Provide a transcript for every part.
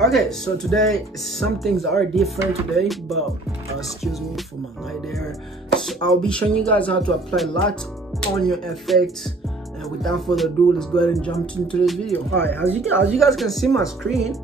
Okay, so today some things are different today, but uh, excuse me for my light there. So I'll be showing you guys how to apply light on your effects. And without further ado, let's go ahead and jump into this video. All right, as you as you guys can see my screen,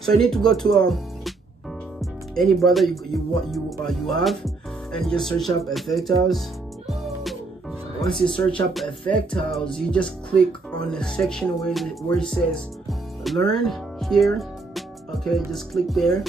so you need to go to um, any brother you you want you uh, you have, and just search up Effect House. Once you search up Effect House, you just click on the section where where it says Learn here okay just click there.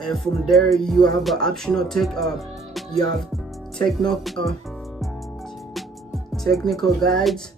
And from there you have an optional tech uh you have techno uh technical guides.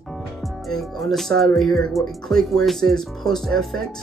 And on the side right here click where it says post effect.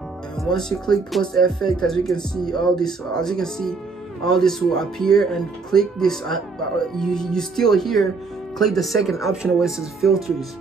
And once you click post effect as you can see all this as you can see all this will appear. And click this uh, uh you you still here click the second option where it says filters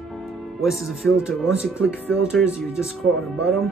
West is a filter. Once you click filters, you just scroll on the bottom.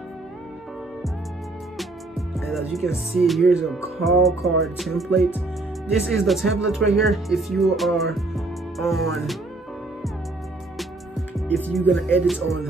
And as you can see, here's a call card template. This is the template right here. If you are on, if you're gonna edit on,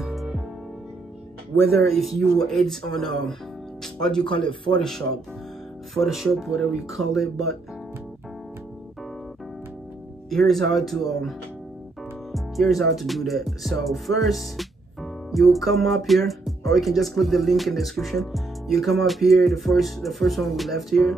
whether if you edit on, um, what do you call it, Photoshop, Photoshop, whatever you call it, but here's how to um here's how to do that. So first you come up here or you can just click the link in the description. You come up here the first the first one we left here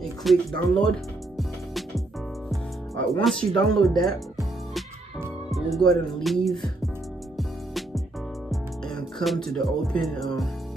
and click download. Once you download that we'll go ahead and leave and come to the open um,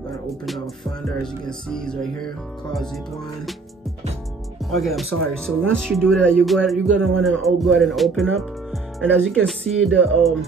gonna open our finder. As you can see is right here called zipline okay i'm sorry. So once you do that you go ahead you're gonna want to oh, go ahead and open up and as you can see the um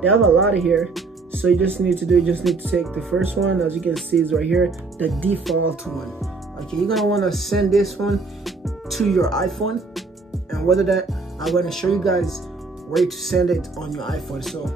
they have a lot of here. So you just need to do you just need to take the first one. As you can see is right here the default one. Okay you're gonna want to send this one to your iphone. And whether that? I'm going to show you guys where to send it on your iphone. So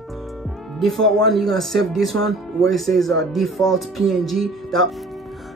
default one you're gonna save this one where it says uh, default png that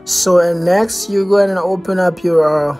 so and next you go ahead and open up your uh,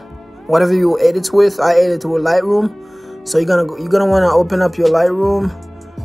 whatever you edit with. I edit with lightroom so you're gonna you're gonna want to open up your lightroom?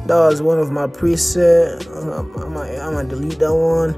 That was one of my preset. I'm gonna, I'm gonna delete that one.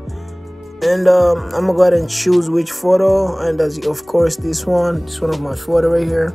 And um, i'm gonna go ahead and choose which photo and as of course this one this one of my photo right here.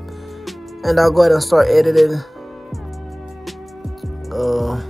And i'll go ahead and start editing. Uh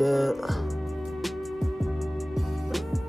that.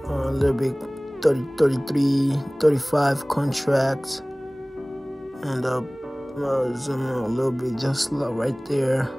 A little bit 30 33 35 contracts and uh, uh, zoom a little bit just right there.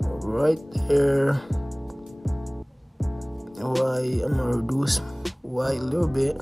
Right there. White I'm gonna reduce white a little bit.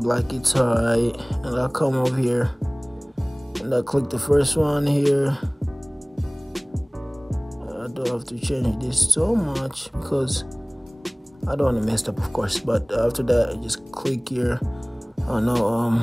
Black it's alright and I'll come over here. And I'll click the first one here. I don't have to change this so much because I don't want to mess up of course but after that I just click here. Oh no um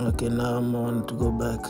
okay now I'm on to go back.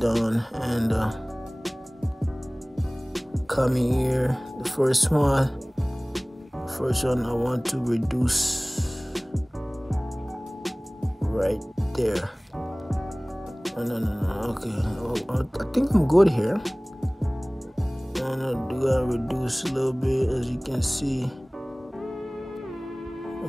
Done and uh, coming here. The first one first one I want to reduce right there. Oh, no no no okay. Oh, I think I'm good here gonna do I reduce a little bit as you can see.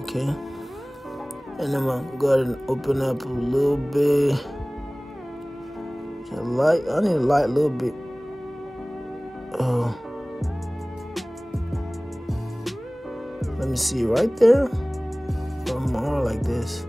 Okay. And I'm gonna go ahead and open up a little bit. Light I need a light a little bit. Oh. Let me see right there? Or more like this?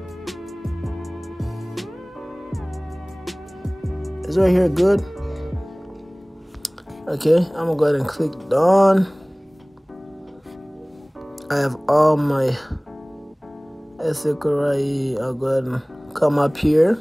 Is right here good okay i'm gonna go ahead and click done. I have all my Ethicari. i'll go ahead and come up here.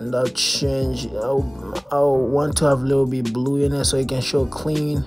And i'll change i'll, I'll want to have a little bit blue in it so it can show clean.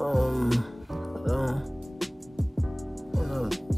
Um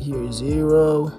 here zero.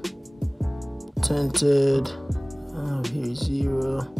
Tinted. Oh, here zero.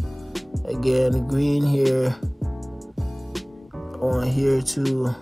Again green here on here to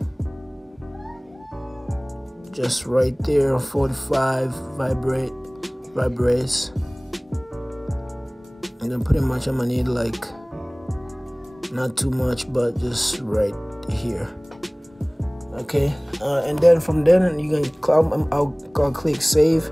just right there 45 vibrate vibrates and then pretty much I'm gonna need like not too much but just right here. Okay uh, and then from then you can come I'll, I'll click save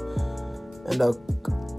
and I'll,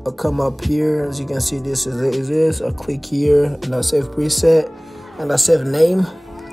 I'll come up here. As you can see this is, is this I'll click here and I'll save preset and I'll save name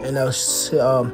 and um,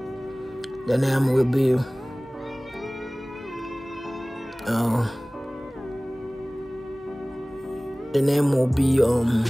the name will be the name will be um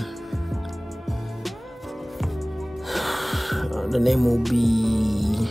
the name will be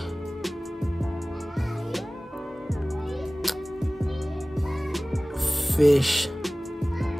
fish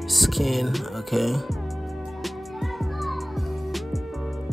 skin okay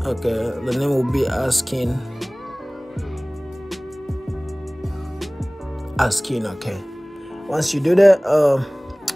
okay the name will be asking. Asking okay. Once you do that um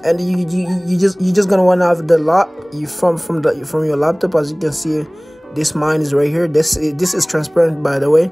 and you, you you just you just gonna want to have the lock you from from the from your laptop as you can see this mine is right here. This this is transparent by the way.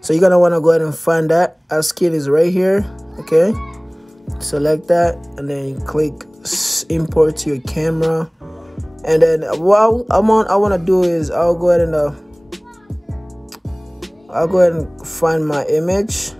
So you're gonna want to go ahead and find that. Askin is right here okay. Select that and then click import to your camera and then what I want I want to do is I'll go ahead and uh, I'll go ahead and find my image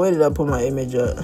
where did I put my image at?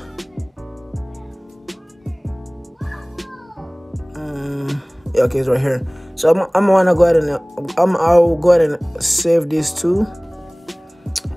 Um, yeah, okay, it's right here. So I'm, I'm gonna go ahead and I'm, I'll go ahead and save this too.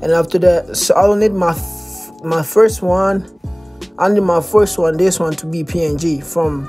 And after that, so I'll need my my first one. Need my first one, this one to be PNG from.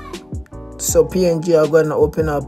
So PNG, i'm gonna open up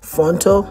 Phonto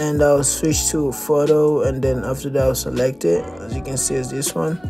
and I'll switch to photo and then after that I'll select it. As you can see it's this one.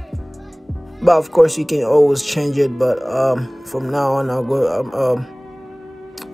But of course you can always change it but um, from now on I'll go um, um,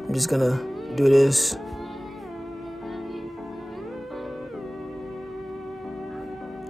I'm just gonna do this.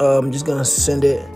Uh, I'm just gonna send it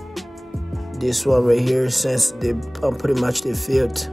this one right here since they um, pretty much they fit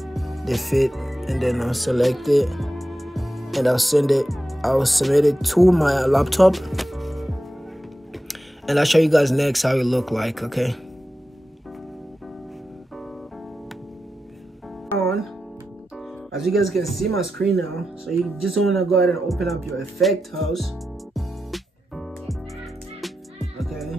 they fit and then I'll select it and I'll send it I will submit it to my laptop and I'll show you guys next how it look like okay? On. As you guys can see my screen now so you just want to go ahead and open up your effect house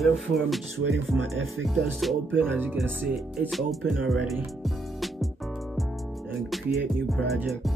therefore I'm just waiting for my effect house to open. As you can see it's open already. And create new project